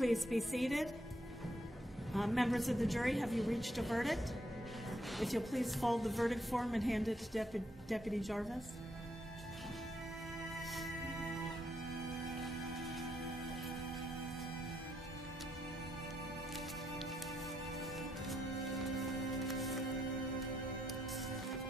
please be seated? Uh, Members of the jury, have you reached a verdict? If you'll please fold the verdict form and hand it to Depu- Deputy Jarvis.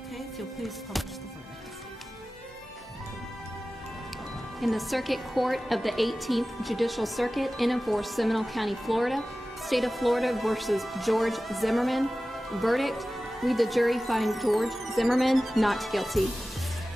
Okay, if you'll please publish the verdicts. In the Circuit Court of the 18th Judicial Circuit in and for Seminole County, Florida, State of Florida versus George Zimmerman. Verdict, we the jury find George Zimmerman not guilty.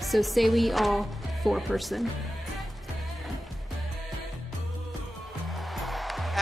So say we all foreperson.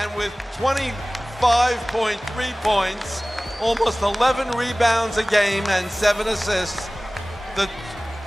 and with 25.3 points, almost 11 rebounds a game, and seven assists, the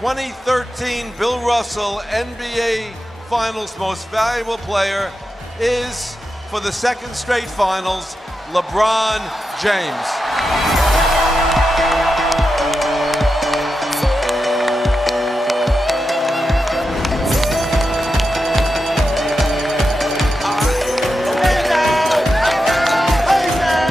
2013 Bill Russell NBA Finals Most Valuable Player is, for the second straight finals, LeBron James.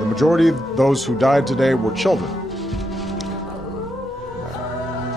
The majority of those who died today were children.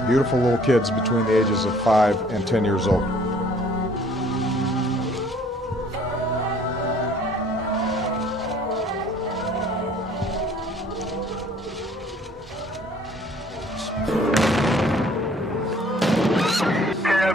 Beautiful little kids between the ages of 5 and 10 years old.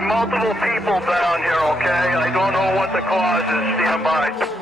Multiple people down here, okay? I don't know what the cause is. Stand by.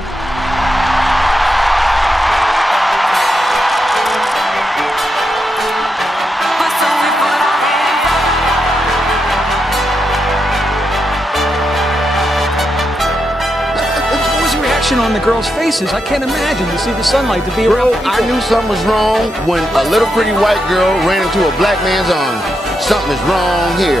What was the reaction on the girls' faces? I can't imagine to see the sunlight to be Bro, around I knew something was wrong when a little pretty white girl ran into a black man's arms. Something is wrong here.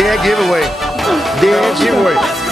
Dead giveaway. Dead giveaway.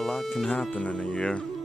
A lot can happen in a year.